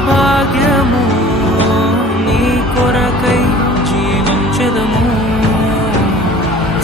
భాగ్యము నీ కొరకై జీవించదము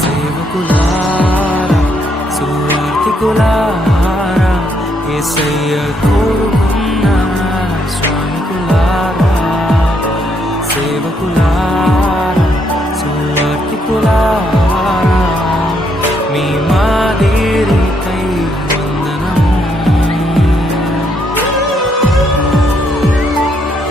సేవకులారా సువార్థికులారా ఏసయ్య కోరుకున్న స్వామికులారా. సేవకులారా సువార్థికులారా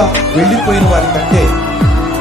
ముందుగా వెళ్ళిపోయిన వారి కంటే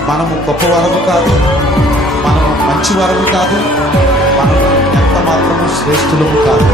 మనము గొప్పవరము కాదు మనము మంచి వరము కాదు మనము ఎంత మాత్రము శ్రేష్ఠులము కాదు.